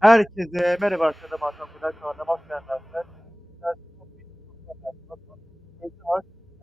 Herkese merhaba arkadaşlar. Hakan Kudak kanalına geldiniz arkadaşlar.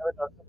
Evet arkadaşlar.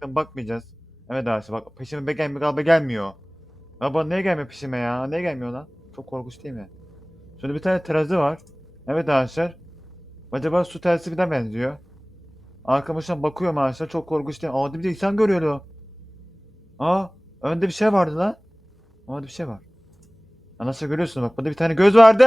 Bakın bakmayacağız. Evet arkadaşlar bak peşime be gelmiyor galiba gelmiyor. Baba niye gelmiyor peşime ya? Niye gelmiyor lan? Çok korkunç değil mi? Şurada bir tane terazi var. Evet arkadaşlar. Acaba su tersi birden benziyor. Arkadaşlar bakıyorum arkadaşlar çok korkunç değil mi? Aa bir de insan görüyorum. Aa önde bir şey vardı lan. Orada bir şey var. Ha, Nasıl görüyorsun bak burada bir tane göz vardı.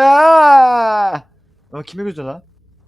Ama kimin gözü lan?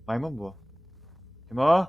Maymun bu. Kim o?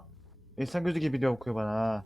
İnsan gözü gibi diyor okuyor bana ha.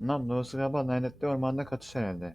Nam doğrusu galiba lanetli ormanda kaçış herhalde.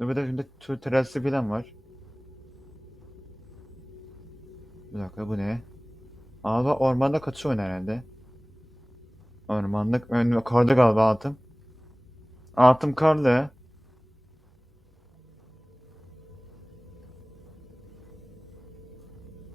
De şimdi tür terası falan var. Bir dakika bu ne? Aa ormanda kaçış oyunu herhalde. Ormanlık ön karlı galiba altım. Altım karlı.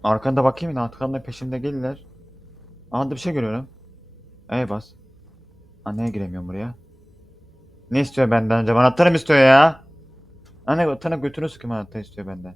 Arkanda bakayım yine arkanda peşimde gelirler. Aa bir şey görüyorum. Ey bas. Aa giremiyorum buraya? Ne istiyor benden acaba? Anahtarı mı istiyor ya? Anne tane götünü sıkayım anahtarı istiyor benden.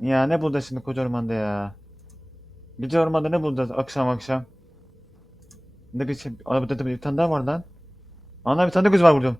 Ya ne bulacağız şimdi koca ormanda ya? Gece ormanda ne bulacağız akşam akşam? Ne bir şey... Aa burada da bir tane daha var lan. Ana bir tane de göz var vurdum.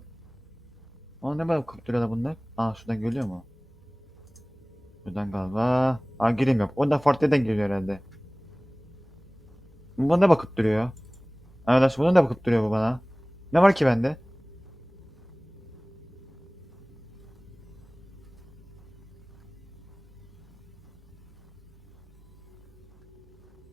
Aa ne kadar kaptırıyorlar bunlar? Aa şuradan geliyor mu? Buradan galiba. Aa giremiyorum. Ondan farklı yerden geliyor herhalde. Bu bana bakıp duruyor? Arkadaş buna ne bakıp duruyor bu bana? Ne var ki bende?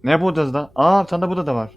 Ne bulacağız lan? Aa bir tane burada da var.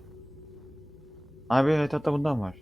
Abi hatta bundan var.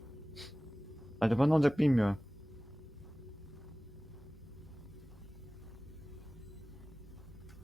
Acaba ne olacak bilmiyorum.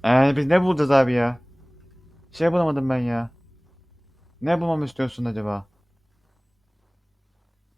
Ee biz ne bulacağız abi ya? Şey bulamadım ben ya. Ne bulmamı istiyorsun acaba?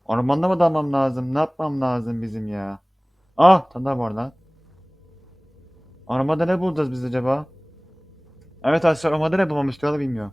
Ormanda mı dalmam lazım? Ne yapmam lazım bizim ya? Ah, tane daha var lan. Ormanda ne bulacağız biz acaba? Evet arkadaşlar ormanda ne bulmamı istiyorlar bilmiyorum.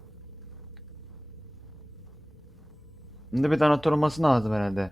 Şimdi bir anahtar olması lazım herhalde.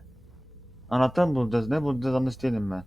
Anahtar mı bulacağız? Ne bulacağız anlaş değilim ben.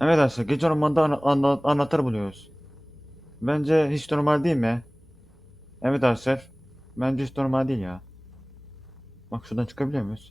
Evet arkadaşlar gece ormanda ana- ana- anahtar buluyoruz. Bence hiç normal değil mi? Evet arkadaşlar. Bence hiç normal değil ya. Bak şuradan çıkabiliyor muyuz?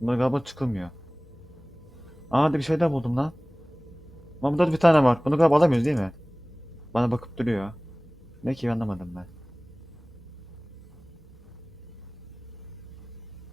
Bunlar galiba çıkılmıyor. Aa bir şey daha buldum lan. Ama burada da bir tane var. Bunu galiba alamıyoruz değil mi? Bana bakıp duruyor. Ne ki anlamadım ben.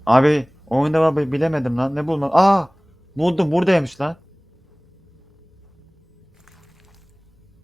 Abi oyunda var bi- bilemedim lan. Ne bulmam? Aa! Buldum buradaymış lan.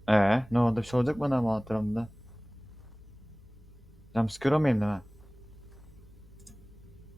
Ee, ne oldu? Bir şey olacak bana ama hatırımda. Jumpscare olmayayım değil mi?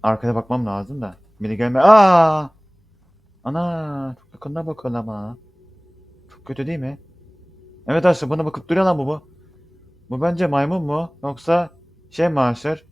Arkaya bakmam lazım da. Biri gelme. Aa! Ana! Çok yakından bakıyorlar bana. Çok kötü değil mi? Evet arkadaşlar bana bakıp duruyor lan bu bu. Bu bence maymun mu? Yoksa şey mi arkadaşlar?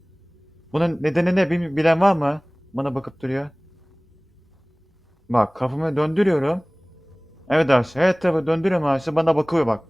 Bunun nedeni ne bil- bilen var mı? Bana bakıp duruyor. Bak kafamı döndürüyorum. Evet arkadaşlar. Evet tabi döndürüyorum arkadaşlar. Bana bakıyor bak.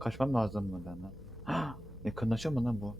Kaçmam lazım buradan lan. Yakınlaşıyor mu lan bu?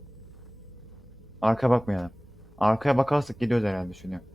Arkaya bakmayalım. Arkaya bakarsak gidiyoruz herhalde düşünüyorum.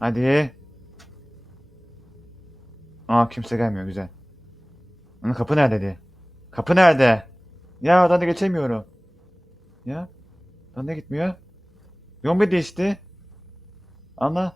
Hadi. Aa kimse gelmiyor güzel. Ama kapı nerede diye. Kapı nerede? Ya oradan da geçemiyorum. Ya. Oradan da gitmiyor. Yol bir değişti. Ana.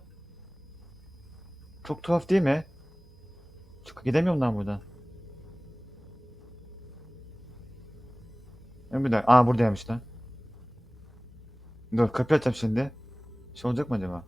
Çok tuhaf değil mi? Çok gidemiyorum lan buradan. Ya Bir dakika. Aa buradaymış lan. Dur kapıyı açacağım şimdi. Şey olacak mı acaba?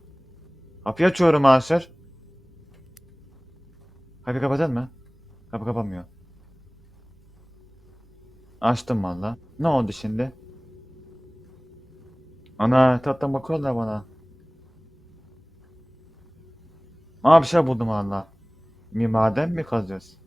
Kapıyı açıyorum Aşır. Kapıyı kapatın mı? Kapı kapanmıyor. Açtım valla. Ne oldu şimdi? Ana tattan bakıyorlar bana. Aa bir şey buldum valla. Bir maden mi kazacağız?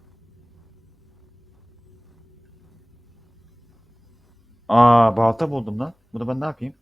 Aa balta buldum lan. Bunu ben ne yapayım?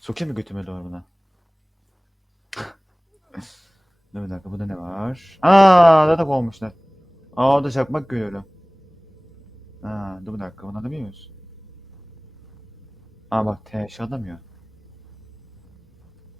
Sokayım mı götüme doğru buna? Dur bir dakika burada ne var? Aa da da olmuşlar. Aa orada çakmak görüyorum. Aa dur bir dakika bunu alamıyor muyuz? Aa bak T şey alamıyor.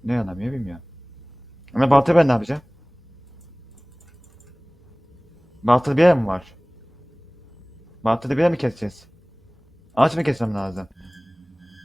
Ne alamıyor bilmiyorum. Ama baltayı ben ne yapacağım? Baltada bir mi var? Baltada bir mi keseceğiz? Ağaç mı kesmem lazım?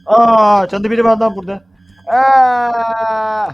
Aa, canlı biri var lan burada. Aa!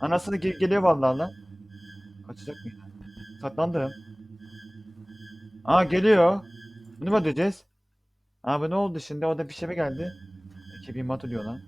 Anasını ge- geliyor vallahi lan. Kaçacak mı? Saklandım. Aa geliyor. Bunu mu ödeyeceğiz? Abi ne oldu şimdi? Orada bir şey mi geldi? 2000 mat ödüyor lan.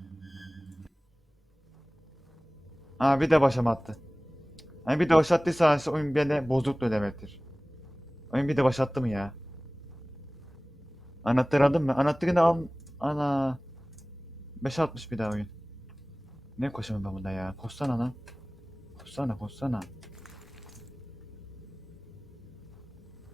Aa bir de başıma attı. Hani bir de başlattıysa aslında oyun beni bozuktu demektir. Oyun bir de başlattı mı ya? Anahtarı aldın mı? Anahtarı da al. Ana. 5 atmış bir daha oyun. Ne koşamam ben bunda ya? Koşsana lan. Koşsana koşsana.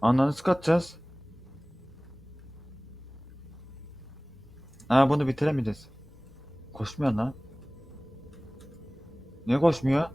Ananı sıkatacağız. Aa bunu bitiremeyeceğiz. Koşmuyor lan. Niye koşmuyor?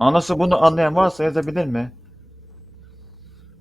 Anası bunu anlayan varsa yazabilir mi?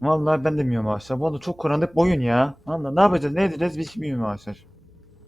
Vallahi ben de bilmiyorum arkadaşlar. Bu arada çok karanlık bir oyun ya. Vallahi ne yapacağız, ne edeceğiz bilmiyorum arkadaşlar.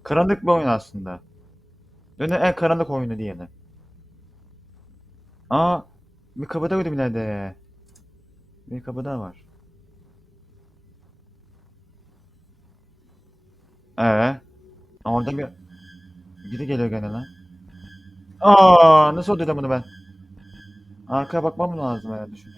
Karanlık bir oyun aslında. Dönen en karanlık oyunu diyelim. Aa, bir kapı da gördüm ileride. Bir kapı daha var. Ee, orada bir biri geliyor gene lan. Aa, nasıl öldürdüm bunu ben? Arkaya bakmam lazım herhalde şimdi.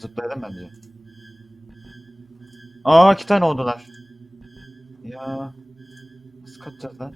Zıplayalım bence. Aa iki tane oldular. Ya nasıl kaçacağız lan?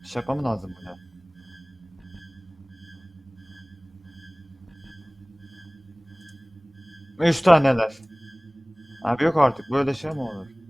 Bir şey yapmam lazım buna. Üç taneler. Abi yok artık böyle şey mi olur?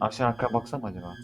Aşağı arkaya baksam acaba?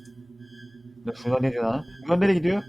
Dur şurada ne diyor lan? Bunlar nereye gidiyor?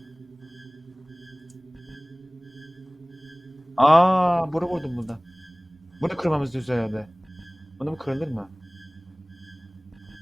Aa, bunu vurdum burada. Bunu kırmamız düz. Bunu mu kırılır mı?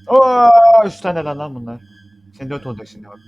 Oo, üç tane lan lan bunlar. Şimdi dört olacak şimdi bak.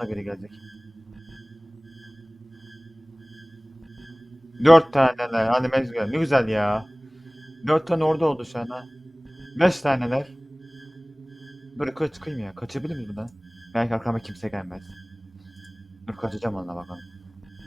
Da geri gelecek. Dört taneler. Hadi güzel. Ne güzel ya. Dört tane orada oldu şu an ha. Beş taneler. Dur yukarı çıkayım ya. Kaçabilir miyiz buradan? Belki arkama kimse gelmez. Dur kaçacağım onunla bakalım.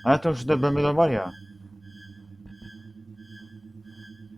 Hayatım şurada bölmeler var ya.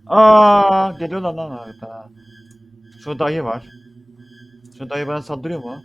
Aa, geliyorlar lan harita. Şu dayı var. Şu dayı bana saldırıyor mu?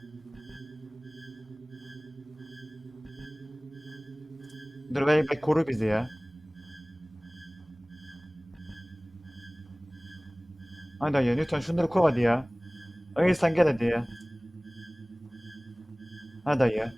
Dur bey, bey koru bizi ya. Hadi dayı lütfen şunları kov hadi ya. Öyle sen gel hadi ya. Hadi dayı.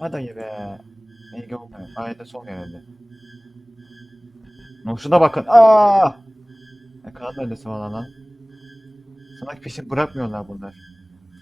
Hadi dayı be. İyi olmuyor. Ayda son herhalde. No, şuna bakın. Aa! Ne kadar bana lan. Sana peşin bırakmıyorlar bunlar.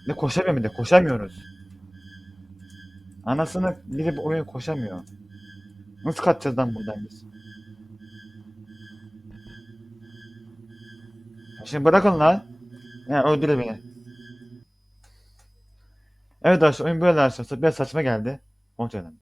Ne koşamıyor bir de koşamıyoruz. Anasını biri oyun koşamıyor. Nasıl kaçacağız lan buradan biz? Şimdi bırakın lan. Ya öldürün beni. Evet arkadaşlar oyun böyle arkadaşlar. Biraz saçma geldi. Kontrol edelim.